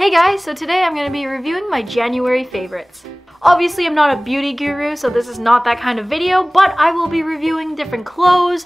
Hey guys, so today I'm going to be reviewing my January favorites. Obviously I'm not a beauty guru, so this is not that kind of video, but I will be reviewing different clothes,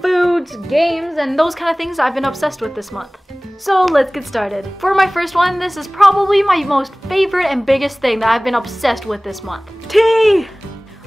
foods, games, and those kind of things I've been obsessed with this month. So let's get started. For my first one, this is probably my most favorite and biggest thing that I've been obsessed with this month. Tea!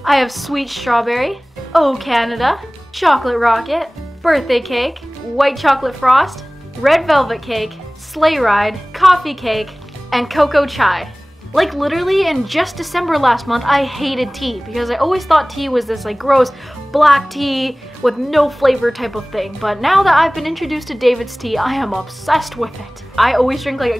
I have sweet strawberry, Oh Canada, chocolate rocket, birthday cake, white chocolate frost, red velvet cake, sleigh ride, coffee cake, and cocoa chai. Like literally in just December last month, I hated tea because I always thought tea was this like gross black tea with no flavor type of thing. But now that I've been introduced to David's tea, I am obsessed with it. I always drink like a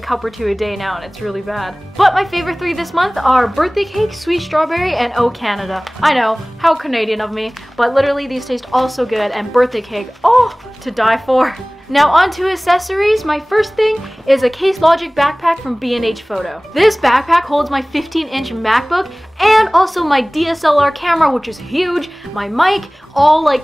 cup or two a day now and it's really bad. But my favorite three this month are birthday cake, sweet strawberry, and Oh Canada. I know, how Canadian of me, but literally these taste all so good and birthday cake, oh, to die for. Now on to accessories. My first thing is a Case Logic backpack from B&H Photo. This backpack holds my 15 inch MacBook and also my DSLR camera, which is huge, my mic, all like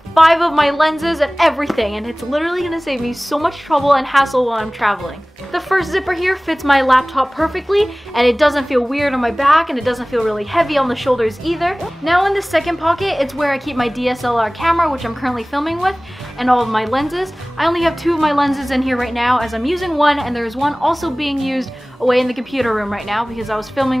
five of my lenses and everything and it's literally gonna save me so much trouble and hassle while I'm traveling. The first zipper here fits my laptop perfectly and it doesn't feel weird on my back and it doesn't feel really heavy on the shoulders either. Now in the second pocket, it's where I keep my DSLR camera, which I'm currently filming with, and all of my lenses. I only have two of my lenses in here right now as I'm using one and there's one also being used away in the computer room right now because I was filming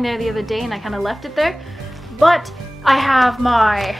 there the other day and I kind of left it there. But I have my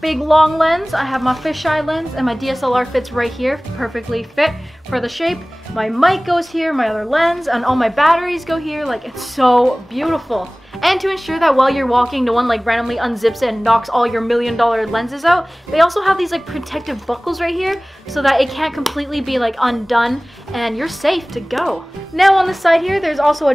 big long lens. I have my fisheye lens and my DSLR fits right here, perfectly fit for the shape. My mic goes here, my other lens, and all my batteries go here. Like, it's so beautiful. And to ensure that while you're walking, no one like randomly unzips it and knocks all your million dollar lenses out, they also have these like protective buckles right here so that it can't completely be like undone and you're safe to go. Now on the side here, there's also a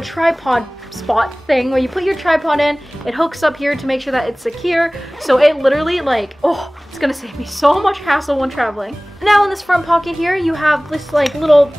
tripod spot thing where you put your tripod in, it hooks up here to make sure that it's secure. So it literally like, oh, it's gonna save me so much hassle when traveling. Now in this front pocket here, you have this like little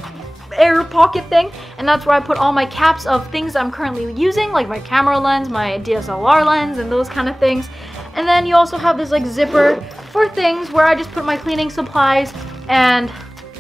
air pocket thing and that's where I put all my caps of things I'm currently using like my camera lens, my DSLR lens and those kind of things. And then you also have this like zipper for things where I just put my cleaning supplies and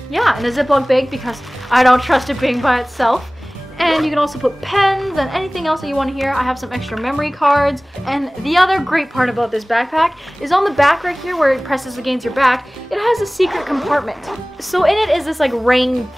yeah, in a Ziploc bag because I don't trust it being by itself. And you can also put pens and anything else that you want here. I have some extra memory cards. And the other great part about this backpack is on the back right here where it presses against your back, it has a secret compartment. So in it is this like rain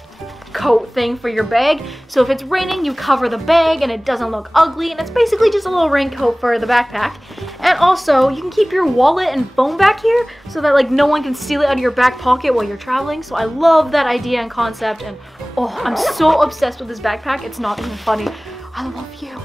coat thing for your bag. So if it's raining, you cover the bag and it doesn't look ugly. And it's basically just a little raincoat for the backpack. And also, you can keep your wallet and phone back here so that like no one can steal it out of your back pocket while you're traveling. So I love that idea and concept. And oh, I'm so obsessed with this backpack. It's not even funny. I love you.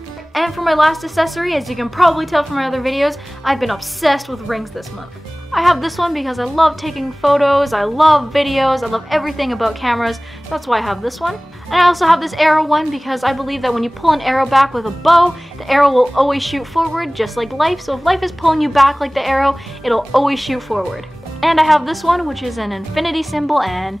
And for my last accessory, as you can probably tell from my other videos, I've been obsessed with rings this month. I have this one because I love taking photos, I love videos, I love everything about cameras. That's why I have this one. And I also have this arrow one because I believe that when you pull an arrow back with a bow, the arrow will always shoot forward just like life. So if life is pulling you back like the arrow, it'll always shoot forward. And I have this one, which is an infinity symbol, and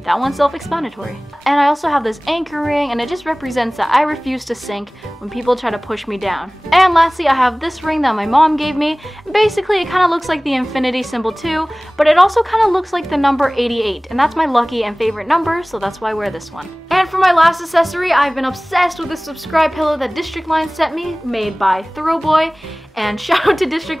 that one's self-explanatory. And I also have this anchor ring, and it just represents that I refuse to sink when people try to push me down. And lastly, I have this ring that my mom gave me. Basically, it kind of looks like the infinity symbol too, but it also kind of looks like the number 88, and that's my lucky and favorite number, so that's why I wear this one. And for my last accessory, I've been obsessed with this subscribe pillow that District Lines sent me, made by Throwboy. And shout out to District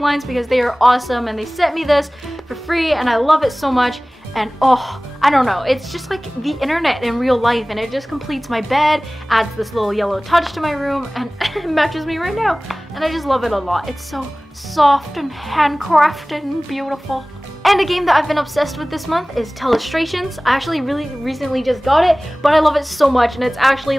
Lines because they are awesome and they sent me this for free and I love it so much. And oh, I don't know, it's just like the internet in real life and it just completes my bed, adds this little yellow touch to my room and it matches me right now. And I just love it a lot. It's so soft and handcrafted and beautiful. And a game that I've been obsessed with this month is Telestrations. I actually really recently just got it, but I love it so much and it's actually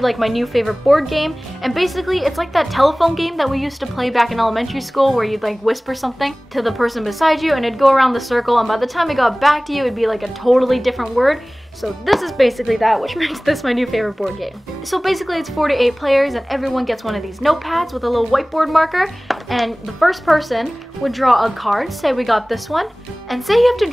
like my new favorite board game. And basically it's like that telephone game that we used to play back in elementary school where you'd like whisper something to the person beside you and it'd go around the circle and by the time it got back to you it'd be like a totally different word. So this is basically that, which makes this my new favorite board game. So basically it's 4 to 8 players and everyone gets one of these notepads with a little whiteboard marker and the first person would draw a card, say we got this one, and say you have to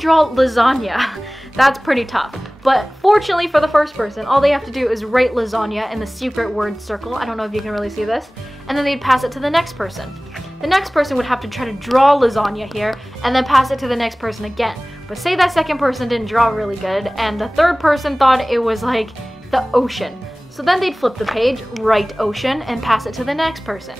draw lasagna. That's pretty tough. But fortunately for the first person, all they have to do is write lasagna in the secret word circle. I don't know if you can really see this. And then they'd pass it to the next person. The next person would have to try to draw lasagna here and then pass it to the next person again. But say that second person didn't draw really good and the third person thought it was like the ocean. So then they'd flip the page, write ocean, and pass it to the next person.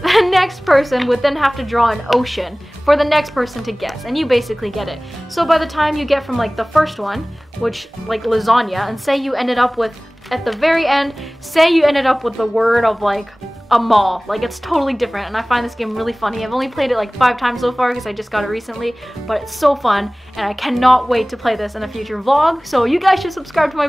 The next person would then have to draw an ocean for the next person to guess, and you basically get it. So by the time you get from like the first one, which like lasagna, and say you ended up with, at the very end, say you ended up with the word of like a mall. Like it's totally different and I find this game really funny. I've only played it like five times so far because I just got it recently, but it's so fun and I cannot wait to play this in a future vlog. So you guys should subscribe to my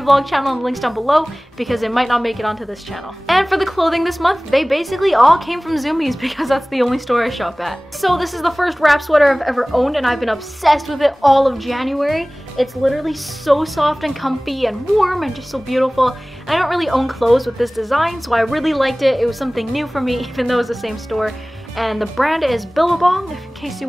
vlog channel the links down below because it might not make it onto this channel. And for the clothing this month, they basically all came from Zumiez because that's the only store I shop at. So this is the first wrap sweater I've ever owned and I've been obsessed with it all of January. It's literally so soft and comfy and warm and just so beautiful. I don't really own clothes with this design, so I really liked it. It was something new for me, even though it's the same store and the brand is Billabong in case you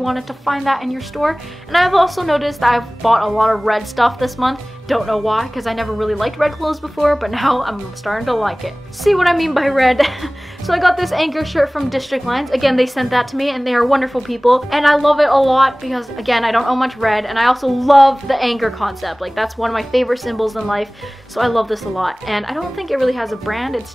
wanted to find that in your store. And I've also noticed that I've bought a lot of red stuff this month. Don't know why, because I never really liked red clothes before, but now I'm starting to like it. See what I mean by red? so I got this anchor shirt from District Lines. Again, they sent that to me and they are wonderful people. And I love it a lot because, again, I don't own much red. And I also love the anchor concept. Like, that's one of my favorite symbols in life. So I love this a lot. And I don't think it really has a brand. It's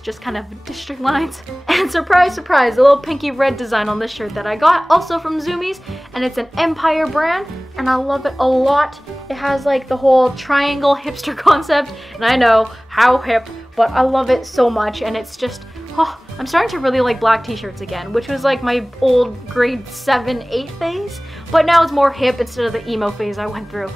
just kind of District Lines. And surprise, surprise, a little pinky red design on this shirt that I got. Also from Zumiez. And it's an Empire brand. And I love it a lot. It has like the whole triangle hipster concept. And I know, how hip, but I love it so much. And it's just, oh, I'm starting to really like black t-shirts again, which was like my old grade 7, 8 phase. But now it's more hip instead of the emo phase I went through.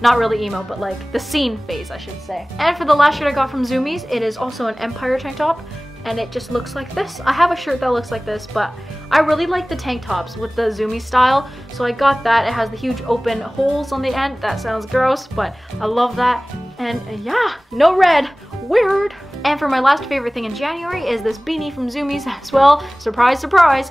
Not really emo, but like the scene phase, I should say. And for the last shirt I got from Zumiez, it is also an Empire tank top and it just looks like this. I have a shirt that looks like this, but I really like the tank tops with the Zumiez style, so I got that. It has the huge open holes on the end. That sounds gross, but I love that. And yeah, no red. Weird. And for my last favorite thing in January is this beanie from Zumiez as well. Surprise, surprise.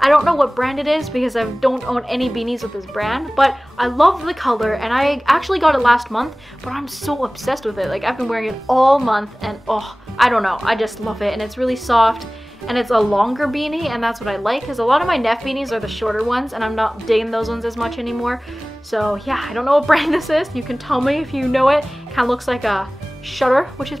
I don't know what brand it is because I don't own any beanies with this brand, but I love the color and I actually got it last month, but I'm so obsessed with it. Like I've been wearing it all month and oh, I don't know. I just love it and it's really soft and it's a longer beanie and that's what I like because a lot of my Neff beanies are the shorter ones and I'm not digging those ones as much anymore. So yeah, I don't know what brand this is. You can tell me if you know it. Kind of looks like a shutter, which is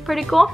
pretty cool.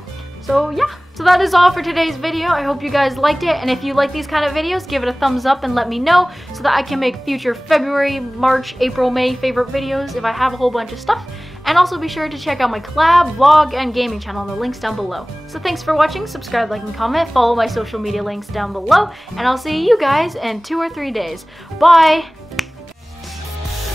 So yeah, so that is all for today's video. I hope you guys liked it. And if you like these kind of videos, give it a thumbs up and let me know so that I can make future February, March, April, May favorite videos if I have a whole bunch of stuff. And also be sure to check out my collab, vlog, and gaming channel in the links down below. So thanks for watching, subscribe, like, and comment, follow my social media links down below, and I'll see you guys in two or three days. Bye!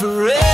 Forever